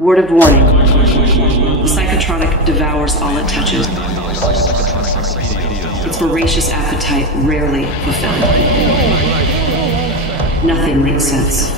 Word of warning. The psychotronic devours all it touches. Its voracious appetite rarely fulfilled. Nothing makes sense.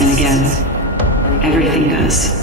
And again, everything does.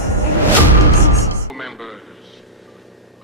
Members,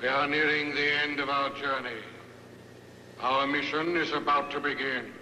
we are nearing the end of our journey. Our mission is about to begin.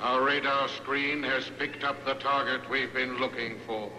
Our radar screen has picked up the target we've been looking for.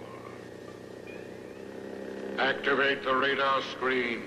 Activate the radar screen.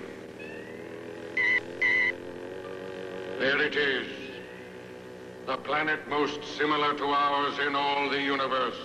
There it is. The planet most similar to ours in all the universe.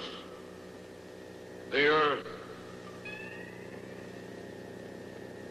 The Earth.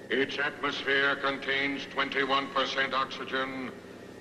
Its atmosphere contains 21% oxygen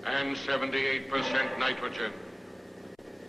and 78% nitrogen.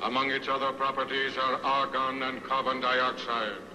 Among its other properties are argon and carbon dioxide.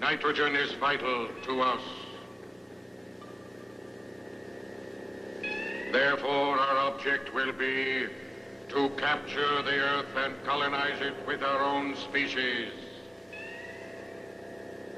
Nitrogen is vital to us. Therefore, our object will be to capture the Earth and colonize it with our own species.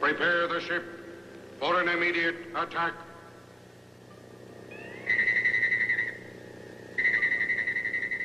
Prepare the ship for an immediate attack.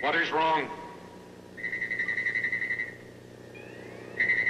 What is wrong?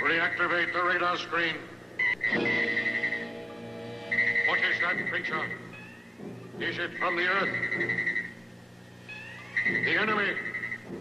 Reactivate the radar screen. That creature? Is it from the Earth? The enemy.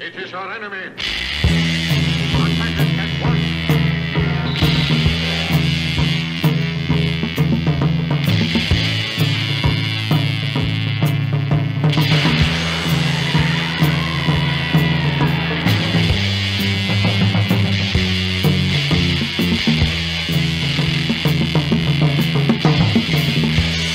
It is our enemy.